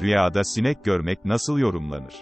Rüyada sinek görmek nasıl yorumlanır?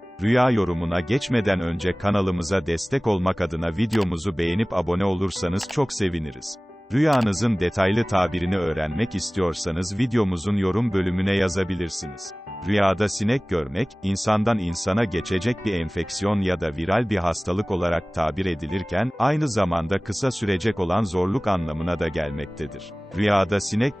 Rüya yorumuna geçmeden önce kanalımıza destek olmak adına videomuzu beğenip abone olursanız çok seviniriz. Rüyanızın detaylı tabirini öğrenmek istiyorsanız videomuzun yorum bölümüne yazabilirsiniz. Rüyada sinek görmek, insandan insana geçecek bir enfeksiyon ya da viral bir hastalık olarak tabir edilirken, aynı zamanda kısa sürecek olan zorluk anlamına da gelmektedir. Rüyada sinek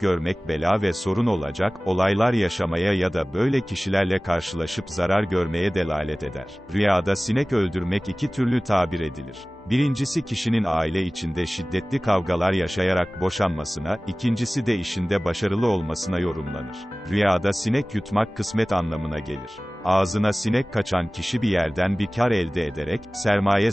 görmek bela ve sorun olacak, olaylar yaşamaya ya da böyle kişilerle karşılaşıp zarar görmeye delalet eder. Rüyada sinek öldürmek iki türlü tabir edilir. Birincisi kişinin aile içinde şiddetli kavgalar yaşayarak boşanmasına, ikincisi de işinde başarılı olmasına yorumlanır. Rüyada sinek yutmak kısmet anlamına gelir. Ağzına sinek kaçan kişi bir yerden bir kar elde ederek, sermaye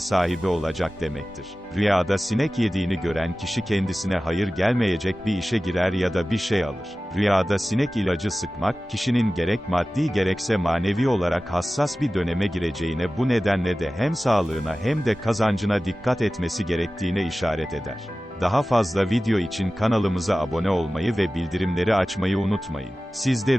sahibi olacak demektir. Rüyada sinek yediğini gören kişi kendisine hayır gelmeyecek bir işe girer ya da bir şey alır. Rüyada sinek ilacı sıkmak, kişinin gerek maddi gerekse manevi olarak hassas bir döneme gireceğine bu nedenle de hem sağlığına hem de kazancına dikkat etmesi gerektiğine işaret eder. Daha fazla video için kanalımıza abone olmayı ve bildirimleri açmayı unutmayın. Siz de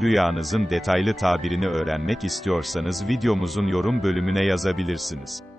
rüyanızın detaylı tabirini öğrenmek istiyorsanız videomuzun yorum bölümüne yazabilirsiniz.